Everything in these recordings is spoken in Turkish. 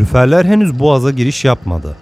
Lüferler henüz boğaza giriş yapmadı.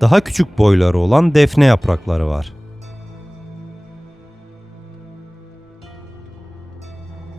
Daha küçük boyları olan defne yaprakları var.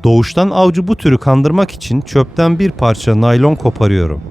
Doğuştan avcı bu türü kandırmak için çöpten bir parça naylon koparıyorum.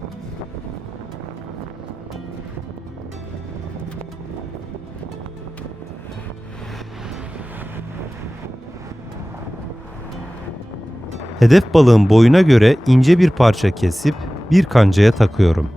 Hedef balığın boyuna göre ince bir parça kesip bir kancaya takıyorum.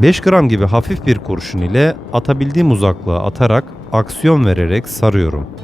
...5 gram gibi hafif bir kurşun ile atabildiğim uzaklığa atarak aksiyon vererek sarıyorum.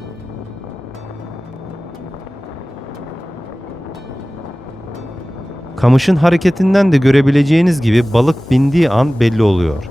Kamışın hareketinden de görebileceğiniz gibi balık bindiği an belli oluyor.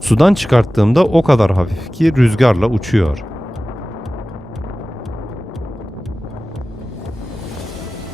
Sudan çıkarttığımda o kadar hafif ki rüzgarla uçuyor.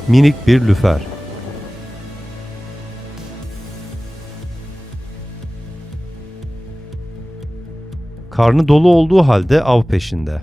Minik bir lüfer. Karnı dolu olduğu halde av peşinde.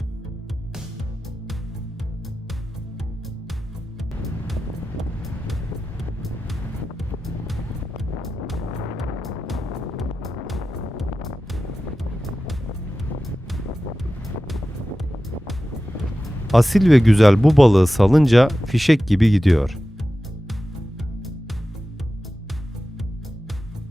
Asil ve güzel bu balığı salınca fişek gibi gidiyor.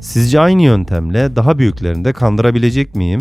Sizce aynı yöntemle daha büyüklerini de kandırabilecek miyim?